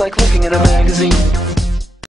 like looking at a magazine.